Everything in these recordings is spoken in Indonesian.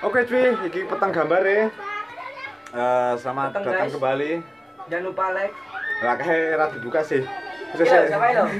Oke cuy, iki petang gambar ya. Eh, selamat Petang, datang guys. kembali. Jangan lupa like. Lah kayak ra dibuka sih. Bisa Iya, siapa itu?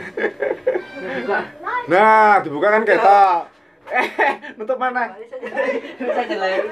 Nah, dibuka kan ketok. Eh, nutup mana? Bisa jelek.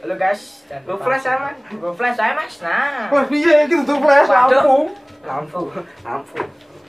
Halo guys, go flash saya mas, go flash saya mas. Nah, Wah, piye iki tutup flash Waduh. lampu. lampu, lampu.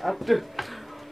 Aduh.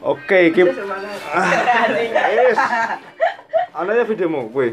Oke, iki Yes. Ana ya videomu kowe.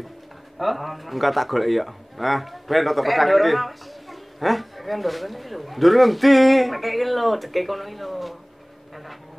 Oh, Engka tak golek ya. Nah, ben rata petang Kayak iki. dorong, Mas. Hah? Kayak dorong ini lho. Ndur ngendi? Kayak ini lho, cekek kono ini lho.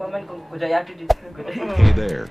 Komen di di. Hey there.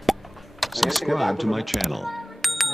Subscribe to my channel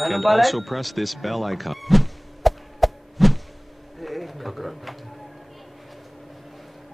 and also press this bell icon.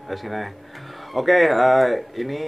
Wes ngene. Oke, eh, ini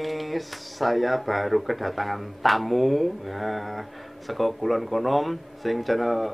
saya baru kedatangan tamu. Nah, saka Kulon Konom sing channel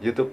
YouTube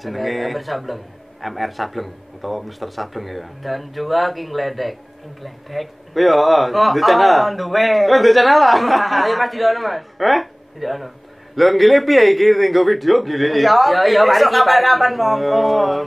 jenenge Bersableng. MR Sableng utawa Mr. Sableng ya. Dan juga King Ledek. King Ledek. Oh iya, oh, di channel. duwe. Oh, di channel lah. Ayo Mas tidak ono Mas. Eh? Tidak ono. Lah gile piye iki tinggo video gile iki? Ya, ya, mari besok kita- kapan-kapan monggo. Oh.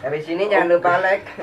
Habis ini jangan lupa like.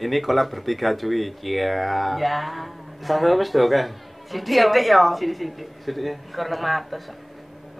Ini kolab bertiga cuy. Iya. ya. Sampai wis do kan? Sidi Sidik ya. Sidi sidi. Sediknya. Karena mates.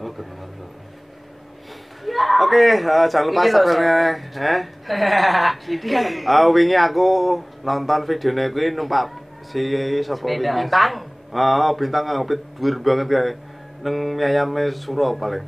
Oh, kenalan tuh. Oke, eh, jangan lupa subscribe eh. Ah, wingi aku nonton videonya kuwi numpak si sapa wingi. Bintang. Ah, bintang ngapit dhuwur banget kae. Neng Miyayame Suro paling.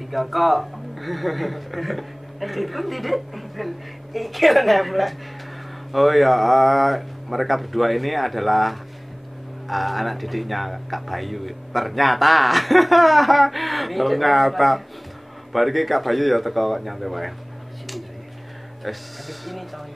Tiga kok. Nembla. Oh ya, eh, mereka berdua ini adalah eh, anak didiknya Kak Bayu. Ternyata. Ternyata. Baru Kak Bayu ya teko nyantai wae. Coy.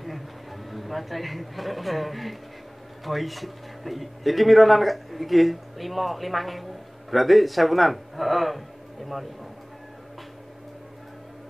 Baca. Boys. Iki mironan Kak? iki. Lima, lima ngewu. Berarti sewunan. Heeh. Lima, lima.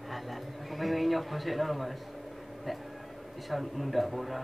Halal. Aku pengen nyoba sih mas. Bisa nunda bola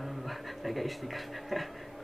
nek kayak stiker.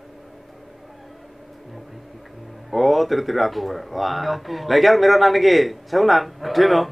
Oh, tiru-tiru aku. Wah. Nyoba. Lagi kan mironan iki, sewunan. Gede no.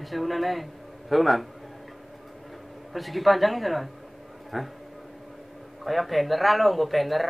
Bisa unan ae. Sewunan. Persegi panjang iki Mas. Hah? Kayak banner ah lo, nggo banner.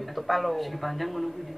YouTube ah lo. Persegi panjang ngono kuwi.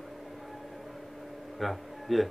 Lah. Yo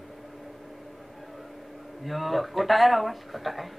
Ya, kotak era Mas. Kotak eh.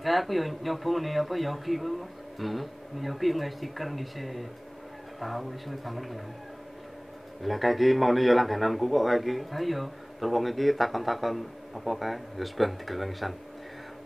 Kayak aku yo nyoba ngene apa yogi kuwi Mas. Hmm. Ini yogi nggak stiker dhisik. Tahu suwe banget ya. Lah kayak iki mau nih ya langgananku kok kayak iki. Ayo. Terus wong iki takon-takon apa kae? Ya seben digelengisan.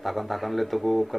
Takon-takon le tuku ke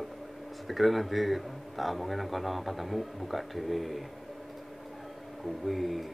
stiker nanti tak omongin nang kono padamu buka dhewe. Kuwi.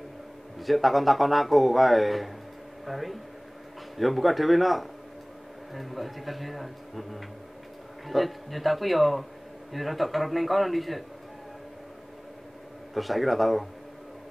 Bisa takon-takon aku kae. Bari. Ya buka dhewe nak. Dan buka stiker dhewe. Heeh. Jut aku yo yo rada kerep ning kono dhisik. Terus saiki ora tau.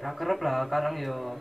Ra kerep lah, karang yo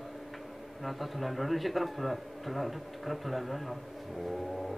rata dolan dolan dhisik kerep dolan dolan kerep dolan dolan. Oh.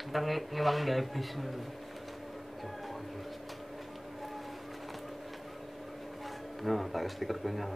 Tentang ngewang gawe bis. Nah, tak kasih stiker punya.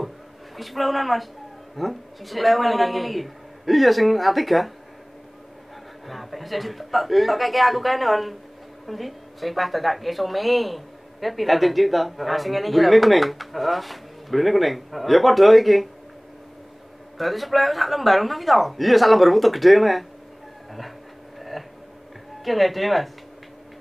Wah, iki sepuluhan Mas. Hah? Ngene iki. Iya sing A3. Nah. Masih di tok tok kayak aku kene on. Endi? Sing pas dadak ke some. Ya pira? Kancing cita. Nah, sing ngene iki. Burine kuning. Heeh. Burine kuning. Ya padha iki. Berarti sepuluh sak lembar ngono to? Iya sak lembar putu gede nih. Ki nggak ada Mas.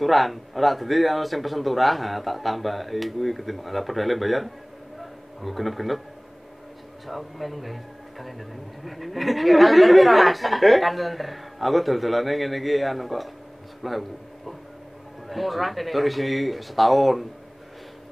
Turan. Ora dadi ana sing pesen turah, tak tambah iku ketimbang. Lah padahal bayar. Nggo genep-genep. So aku main guys kalender. Kalender Mas? Kalender. Aku dol-dolane ngene iki anu kok 10.000. Murah. Terus isi setahun.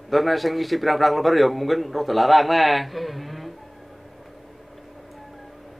Terus nek sing isi pirang-pirang lembar ya mungkin rada larang nah. Hmm.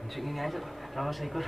Masuk ini aja. Lama saya ikut.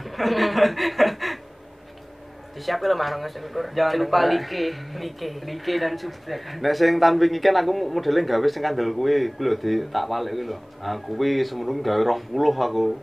Disiapin lho marang selikur. Jangan lupa like, like. like dan subscribe. Nek sing tanping iki kan aku modele gawe sing kandel kuwi, kuwi lho di tak walik kuwi lho. Ah kuwi semenung gawe 20 aku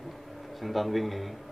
sing tanpingi.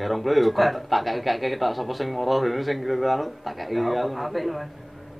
Ya 20 ya Cepat. tak- tak kayak kayak tok sapa sing moro rene sing kira-kira anu tak kayak aku. Apa ini Mas?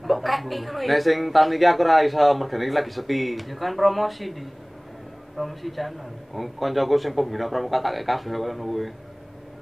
Mbok kaki ngono Nek iki. sing tahun iki aku ora iso mergane iki lagi sepi. Ya kan promosi di. promosi channel Wong kancaku sing pembina pramuka tak kek kabeh kono kuwi.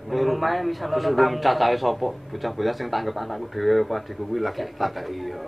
Omahe misal urung tamu. cacahe sapa? Bocah-bocah sing tak anggap anakku dhewe apa adikku kuwi lagi Kayak tak kek iya.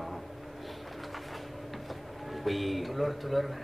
Kuwi dulur-dulur lah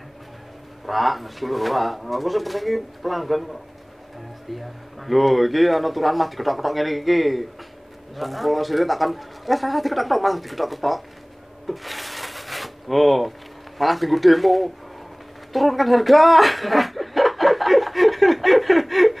Ra, nes dulu ora. Aku iki pelanggan kok. Setia Lho, iki ana turan mah diketok-ketok ngene iki. Sempol sire takkan eh salah diketok-ketok malah diketok-ketok. Oh, malah tunggu demo. Turunkan harga.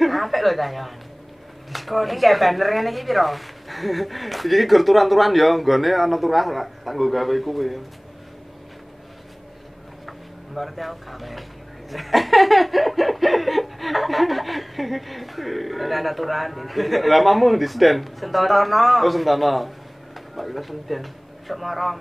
Apik lho tanya. Diskon. Ini kayak banner ngene iki piro? Iki gur turan-turan ya, nggone ana turah ra tak nggo gawe kuwi. Berarti aku bayar. Ada aturan Lah mamu di stand. Sentono. Oh, sentana. Pak kita senten. Sok moro.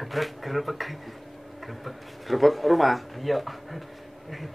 Gebrek gerbek. Gerbek. Grebek rumah. Iya.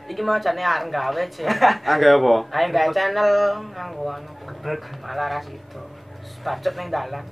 Iki mau jane arep gawe sih. Ah, gawe apa? Ayo gawe channel nganggo anu gebrek malah ras itu. Bacot ning dalan.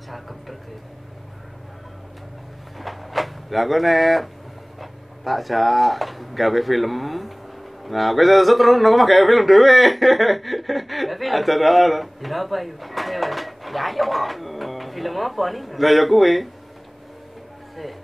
Salah gebrek. Lah aku nek tak jak gawe film. Nah, aku sesuk terus nang omah gawe film dhewe. Ya. Acara. Film apa yuk? Ayo. Ya ayo. Film apa nih? Lah ya kuwi.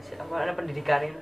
Si, apa ada pendidikan ini?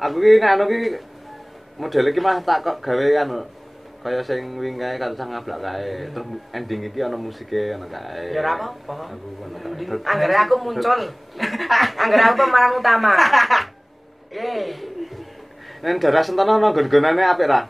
Aku ki nganu ki model iki mah tak kok gawe anu kaya sing wing kae karo sang ngablak kae. Terus ending iki ana musike ana kae. Ya ora apa-apa. Aku ngono. Angger aku muncul. Angger aku pemeran utama. Ye. Nang daerah Sentana ana gon-gonane apik ra?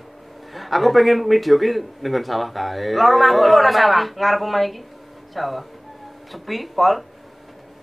Aku pengen video ki ning sawah kae. Lor omahku Oh, lho rumah sawah. Ngarep omah iki sawah. Sepi, pol.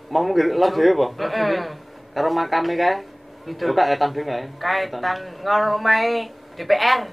Mau mungkin lor dhewe apa? Heeh. Karo makame kae. Itu Buka etan dhewe kae. kaitan ngarep omahe DPR.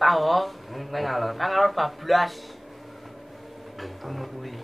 Pak Ho. Nang alor. Nang alor bablas. Ngono kuwi.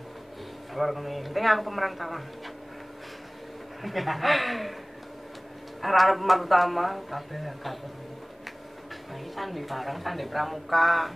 Alor kene. Penting aku pemeran Arep pemeran utama kabeh kabeh. Nah, iki sandi bareng, sandi pramuka.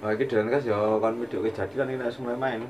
Wah, iki dan kas ya kon video ke jadi kan ini semua main.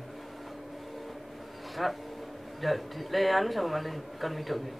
Kak, jadi le anu sama mana kan video iki.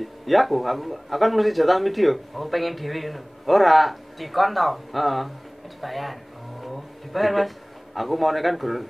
I- Iya aku, aku akan mesti jatah video. Oh, pengen dhewe ngono. Ora. Dikon to. Heeh. Wis bayar. Oh, dibayar, Mas. Aku mau kan gur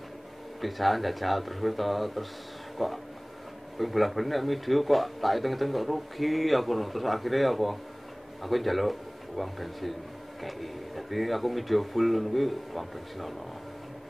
bisa jajal terus terus kok ping bola-bali nek video kok tak hitung-hitung kok rugi aku no. Terus akhirnya apa? Aku njaluk uang bensin kayak Jadi aku video full ngono kuwi uang bensin ono.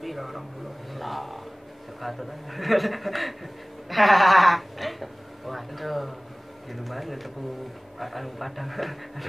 Piro 20. Nah, Sekatut aja. Waduh. Di rumah ngetepu anu padang.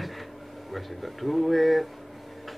wis entuk duit.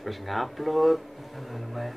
Wis ngupload. Lumayan.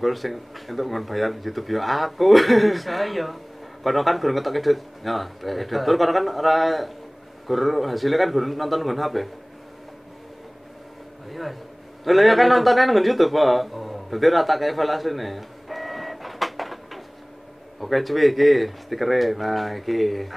Gue sing entuk ngon bayar YouTube ya aku. Bisa ya. Kono kan gur ngetok edit. Ya, editor kono kan ora gur hasilnya kan gur nonton ngon HP. Oh iya, Mas. Lah ya kan nontonnya ngon YouTube, Pak. Oh. Berarti rata kayak file asline. Oke cuy iki stikernya. Nah, iki.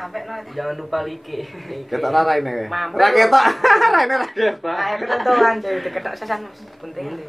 Jangan lupa like. Ketok ra raine. Ra ketok. Raine ra ketok. Ayo ketentuan jadi diketok sesan, Mas. Penting ini.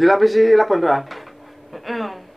Dilapisi lakon ra. Heeh.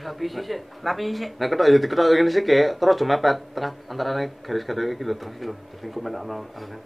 Lapisi sih. Lapisi sih. Nah, ketok ya diketok ngene sih kayak terus aja mepet tengah antarane garis-garis iki lho, tengah iki lho. Dadi engko menak ana ana.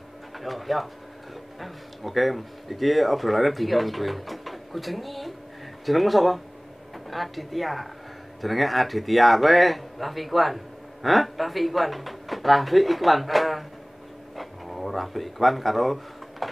Yo, yo. Oke, iki obrolannya bingung kuwi. Kujengi. Jenengmu sapa? Aditya. Jenenge Aditya kowe. Raffi Ikwan. Hah? Raffi Ikwan. Raffi Ikwan. Ah, Oh, Raffi Ikwan karo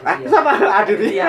Ah, Iya. siapa? Aditya. Aditya.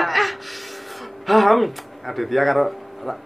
Ham. Aditya karo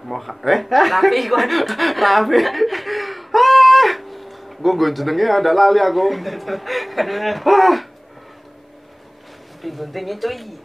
Moha eh Raffi Ikwan. Raffi. Ah. Gue gue ada lali aku. Ah. Diguntingnya cuy.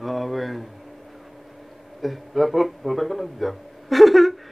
Oh, gue. Eh, lah bol bolpen kan nanti jauh.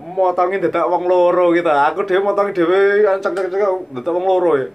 motongin dadak wong loro gitu. Aku dhewe motongin dhewe cek-cek dadak wong loro ya.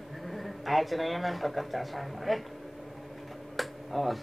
Ayo jenenge men bekerja sama. Eh, Awas.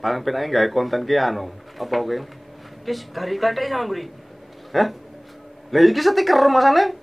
Paling penake gawe konten ki anu. Apa kuwi? Wis garis kathek sama Buri. Hah? Lah iki stiker masane?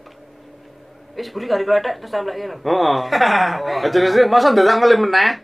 Wis Buri garis kathek terus sampe ngene. Heeh. Aja sih masa dadak ngelim meneh.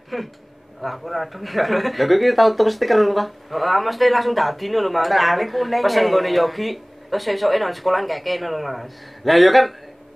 Lah aku radung ya. Lah kowe iki tau tuku stiker lho ta? Heeh, mesti langsung dadi lho Mas. Nah, kuning Pesen ya. gone yogi, terus esoke nang sekolahan kayak lho Mas. Lah ya kan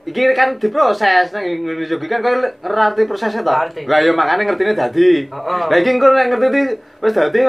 iki kan diproses nang ngene juga kan kowe ngerti prosesnya ta. Lah ya makane ngertine dadi. Lah iki engko nek ngerti wis dadi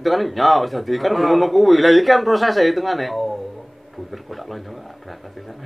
itu kan nya wis dadi kan ngono kuwi. Lah iki kan prosesnya hitungane. Oh. Buter kok tak lonjong ah, berangkat sih kan.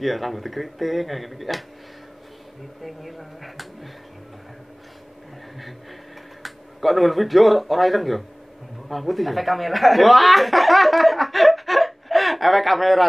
Iya rambut keriting kayak ngene iki. Ah, Kita ngira. Kok nunggu video ora ireng yo? Rambut iki. Efek kamera. Wah. Efek kamera.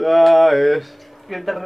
Wah, yes. Filter.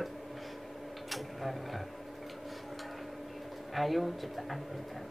Ayo ciptaan Tuhan.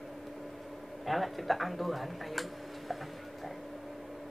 Elek ciptaan Tuhan, ayo ciptaan Tuhan.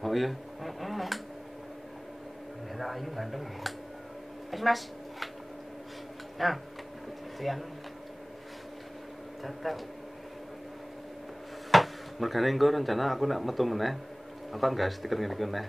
Oh iya. Heeh. Nek ayu ganteng. Wis Mas. Nah. Sian. Catat. Mergane engko rencana aku nek metu meneh. Aku kan gak stiker ngene iki meneh.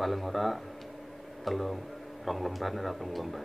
Paling ora telung rong lembar ora telung lembar.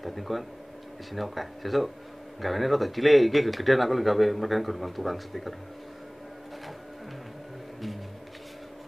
Dadi kan isine oke. Sesuk gawene rada cilik iki gedean aku gawe mergane gurungan turang stiker.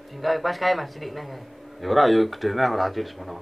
Singkae pas kae Mas cilik kae. Ya ora ya gedene ora cilik semono.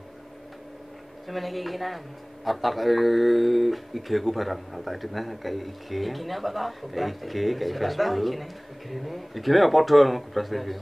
Semene iki iki nang. Atak eh, IG ku barang, atak edit nah kayak IG. Iki apa to? Kayak IG, kayak Facebook. Igene IG-ne ya padha ngono Gubras TV.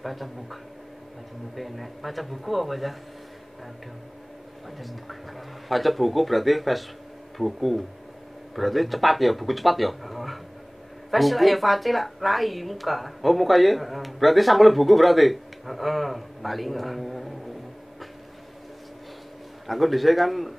baca buku. Baca buku enak. Baca buku apa aja? Aduh. Baca buku. Baca buku berarti Facebookku. Berarti cepat ya, buku cepat ya. Buku. lah ya face lah rai muka. Oh, muka ya. Berarti sampel buku berarti. Heeh. Paling lah. Aku dhisik kan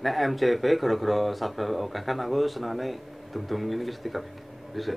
nek MCV gara-gara subscribe oke kan aku senengane dum-dum ini ki stiker. Dhisik.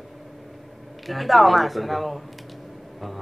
Iki to Mas, Betul. kamu.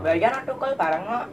Bagian aku kok barang kok.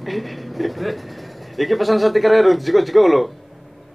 Iki pesan stikernya Rudi Jiko-jiko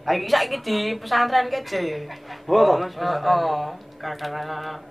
lho. Ah iki saiki di pesantren keje. Oh, Mas. Oh, kakak-kakak.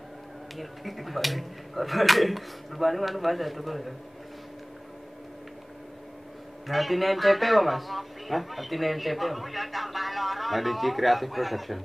Berbanding mana bahasa itu kan ya. Nah, artinya MCP apa mas? Hah? Artinya MCP apa? Madiji Creative Production.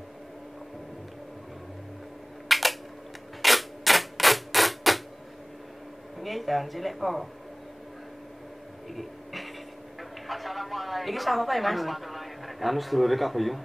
Ini jangan cilik kok. Iki. Iki sah apa ya Mas? Anu sedulure Kak Bayu.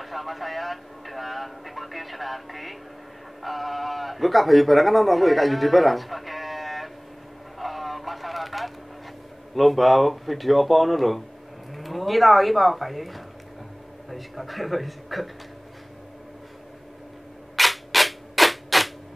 bersama saya dengan Timothy Sunardi eh, Gue Kak Bayu barang kan ono aku ya Kak Yudi barang. sebagai eh, masyarakat Lomba video apa ono lho? Iki to, iki apa Pak? Baris kakak, baris kakak.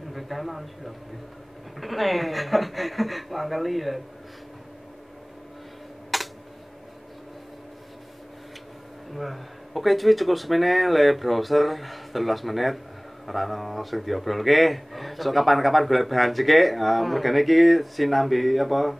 Mereka emang harus bilang. Eh, Mangkali ya. Oke cuy cukup semene le browser 13 menit ora ono sing diobrolke. So kapan-kapan golek bahan sike, uh, mergane iki sinambi apa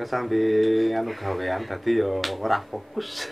kesambi anu gawean dadi yo ora fokus.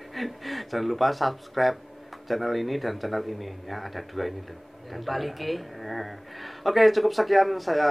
Jangan lupa subscribe channel ini dan channel ini ya ada dua ini loh. Dan balike. Eh, Oke cukup sekian saya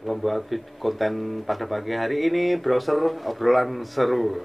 membuat konten pada pagi hari ini browser obrolan seru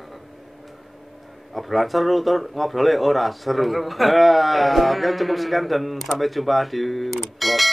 obrolan seru tuh ngobrolnya ora seru. Seru. Nah, oke cukup sekian dan sampai jumpa di vlog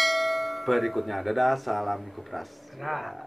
berikutnya. Dadah, salam Gubras. Nah.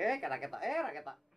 Eh, kata kita, eh, kata.